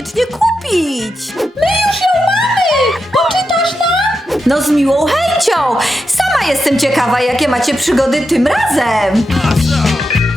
koniecznie kupić. My już ją mamy! Poczytasz nam? No z miłą chęcią. Sama jestem ciekawa, jakie macie przygody tym razem.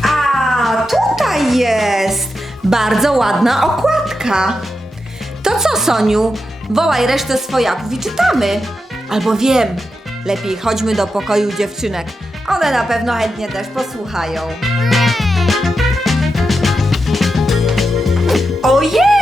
A tutaj jest bardzo ładna okładka. To co, Soniu? Wołaj resztę swojaków i czytamy. Albo wiem, lepiej chodźmy do pokoju dziewczynek. One na pewno chętnie też posłuchają. Ojej!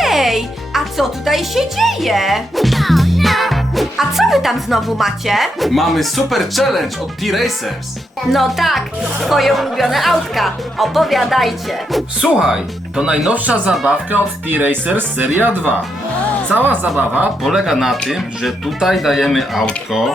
Co tutaj się dzieje? A co wy tam znowu macie? Mamy super challenge od T-Racers. No tak, swoje ulubione autka. Opowiadajcie. Słuchaj, to najnowsza zabawka od T-Racers Seria 2. Cała zabawa polega na tym, że tutaj dajemy autko,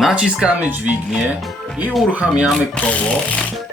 naciskamy dźwignię i uruchamiamy koło,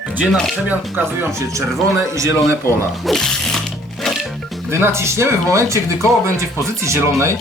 gdzie na przemian pokazują się czerwone i zielone pola. Gdy naciśniemy w momencie, gdy koło będzie w pozycji zielonej,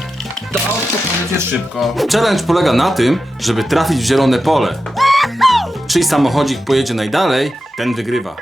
to autko pojedzie szybko. Challenge polega na tym, żeby trafić w zielone pole. Czyj samochodzik pojedzie najdalej, ten wygrywa.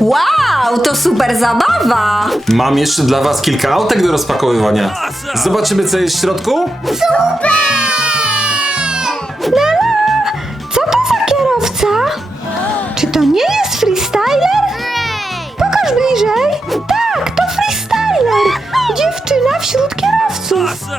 Wow, to super zabawa. Mam jeszcze dla was kilka autek do rozpakowywania. Zobaczymy co jest w środku? Co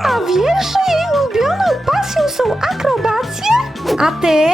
A wiesz, że jej ulubioną pasją są akrobacje? A ty?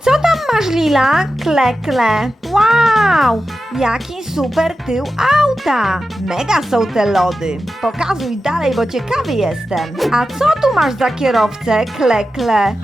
Co tam masz, Lila? Kle, kle. Wow, jaki super tył auta. Mega są te lody. Pokazuj dalej, bo ciekawy jestem. A co tu masz za kierowcę? Kle, kle.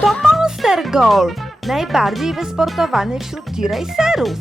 To Monster Goal. Najbardziej wysportowany wśród T-Racerów.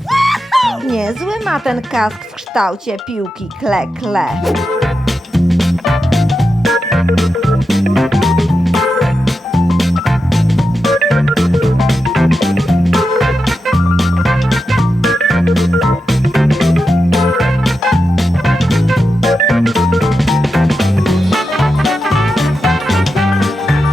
Niezły ma ten kask w kształcie piłki kle, kle.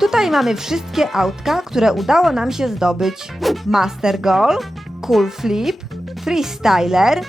Tutaj mamy wszystkie autka, które udało nam się zdobyć. Master Goal, Cool Flip, Freestyler,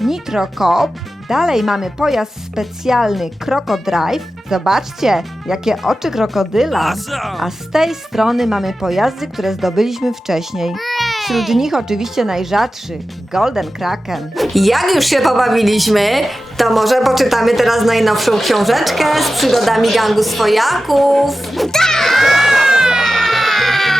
Nitro Cop, dalej mamy pojazd specjalny Croco Drive. Zobaczcie, jakie oczy krokodyla. A z tej strony mamy pojazdy, które zdobyliśmy wcześniej. Wśród nich oczywiście najrzadszy Golden Kraken. Jak już się pobawiliśmy, to może poczytamy teraz najnowszą książeczkę z przygodami gangu swojaków.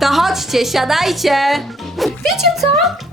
To chodźcie, siadajcie. Wiecie co?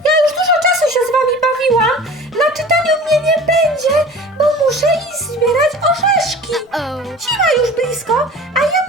Ja już dużo czasu się z wami bawiłam. Na czytaniu mnie nie będzie, bo muszę iść zbierać orzeszki. Zima już blisko, a ja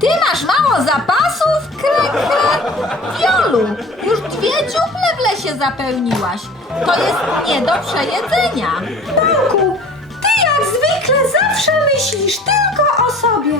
Ty masz mało zapasów? Kle, kle. Wiolu, już dwie dziuple w lesie zapełniłaś. To jest nie do przejedzenia. Bałku, ty jak zwykle zawsze myślisz tylko o sobie.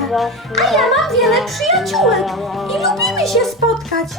A ja mam wiele przyjaciółek i lubimy się spotkać.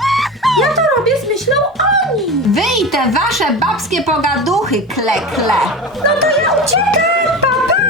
Ja to robię z myślą o nich. Wy i te wasze babskie pogaduchy, kle, kle. No to ja uciekam, pa, pa!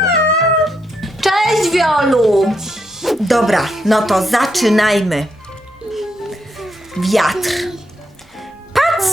Cześć, Wiolu! Dobra, no to zaczynajmy. Wiatr. Pac!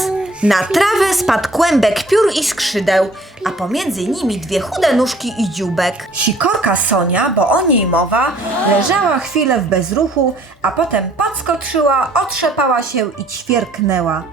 Na trawę spadł kłębek piór i skrzydeł, a pomiędzy nimi dwie chude nóżki i dzióbek. Sikorka Sonia, bo o niej mowa, leżała chwilę w bezruchu, a potem podskoczyła, otrzepała się i ćwierknęła.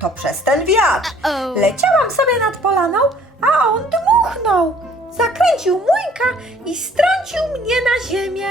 To przez ten wiatr. Leciałam sobie nad polaną, a on dmuchnął. Zakręcił mójka i strącił mnie na ziemię.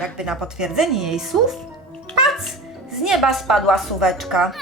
Jakby na potwierdzenie jej słów, pac! Z nieba spadła suweczka.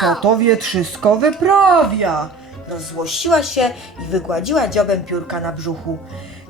Co to wietrzysko wyprawia? Rozzłościła się i wygładziła dziobem piórka na brzuchu.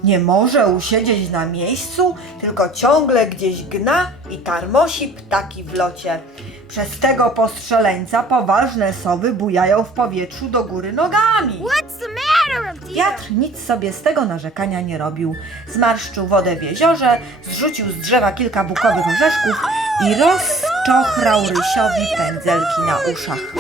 Nie może usiedzieć na miejscu, tylko ciągle gdzieś gna i tarmosi ptaki w locie. Przez tego postrzeleńca poważne sowy bujają w powietrzu do góry nogami. What's the matter with you? Wiatr nic sobie z tego narzekania nie robił. Zmarszczył wodę w jeziorze, zrzucił z drzewa kilka bukowych orzeszków i rozczochrał rysiowi pędzelki na uszach.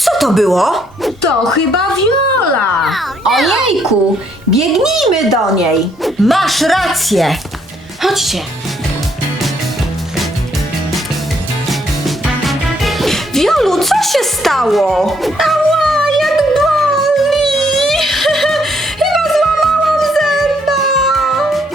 Co to było? To chyba Viola. Ojejku, biegnijmy do niej. Masz rację. Chodźcie. Wiolu, co się stało? Ała, jak boli! Chyba złamałam zęba!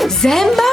Zęba?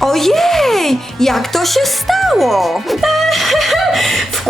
Ojej, jak to się stało?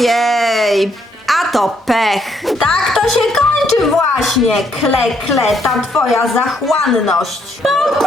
Ojej, a to pech. Tak to się kończy właśnie, kle, kle, ta twoja zachłanność. Tomku,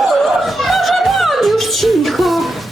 może bądź już cicho.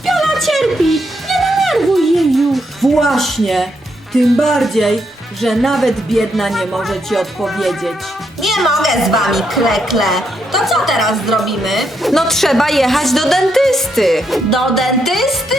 Viola cierpi. Nie denerwuj jej już. Właśnie, tym bardziej, że nawet biedna nie może ci odpowiedzieć. Nie mogę z wami, kle, kle. To co teraz zrobimy? No trzeba jechać do dentysty. Do dentysty?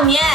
O nie,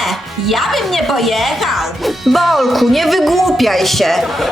ja bym nie pojechał. Bolku, nie wygłupiaj się.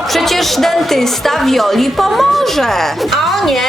Przecież dentysta Wioli pomoże. O nie,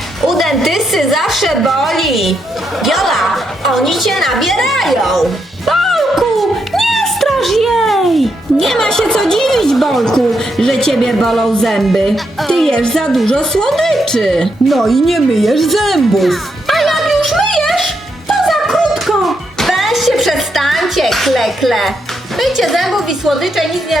u dentysty zawsze boli. Wiola, oni cię nabierają. Bolku, nie straż jej. Nie ma się co dziwić, Bolku, że ciebie bolą zęby. Ty jesz za dużo słodyczy. No i nie myjesz zębów. A jak już myjesz, to za krótko. Weźcie, przestańcie, kle, kle. Mycie zębów i słodycze nic nie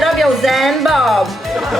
robią zębom.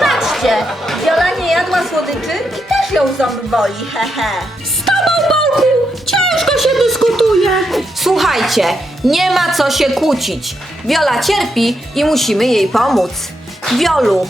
Patrzcie, Viola nie jadła słodyczy i też ją ząb boli, hehe. Z tobą, Bolku, ciężko się dyskutuje. Słuchajcie, nie ma co się kłócić. Viola cierpi i musimy jej pomóc. Wiolu,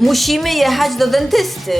musimy jechać do dentysty.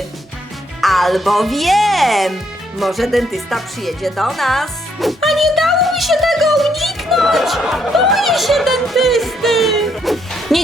Albo wiem, może dentysta przyjedzie do nas. A nie dało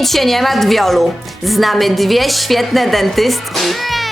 się nie martw, Wiolu. Znamy dwie świetne dentystki.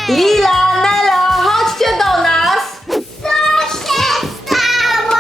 Lila, Nela, chodźcie do nas. Co się stało?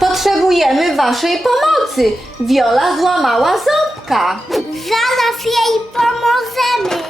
Potrzebujemy waszej pomocy. Wiola złamała ząbka. Zaraz jej pomożemy.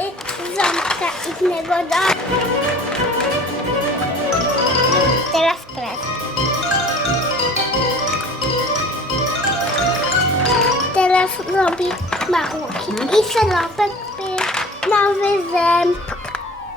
Y, Ząbka innego domu. Teraz pres. Robi małuki. I szeropek pyk. Nowy ząb.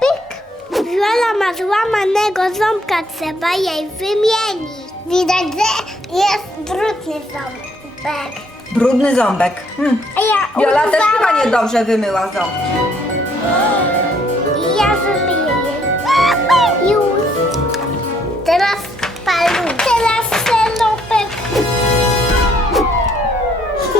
Pyk. Wiola ma złamanego ząbka, trzeba jej wymienić. Widać, że jest brudny ząbek. Brudny ząbek. Hm. A ja Wiola też chyba niedobrze wymyła ząbki.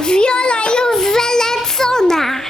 Wiola już wylecona.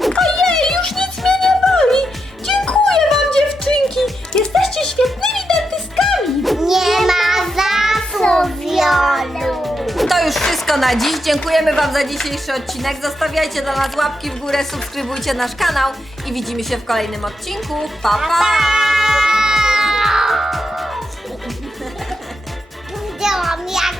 Ojej, już nic mnie nie boli. Dziękuję wam, dziewczynki. Jesteście świetnymi dentystkami. Nie ma za co, Wiolu. To już wszystko na dziś. Dziękujemy Wam za dzisiejszy odcinek. Zostawiajcie dla nas łapki w górę, subskrybujcie nasz kanał i widzimy się w kolejnym odcinku. Pa, pa!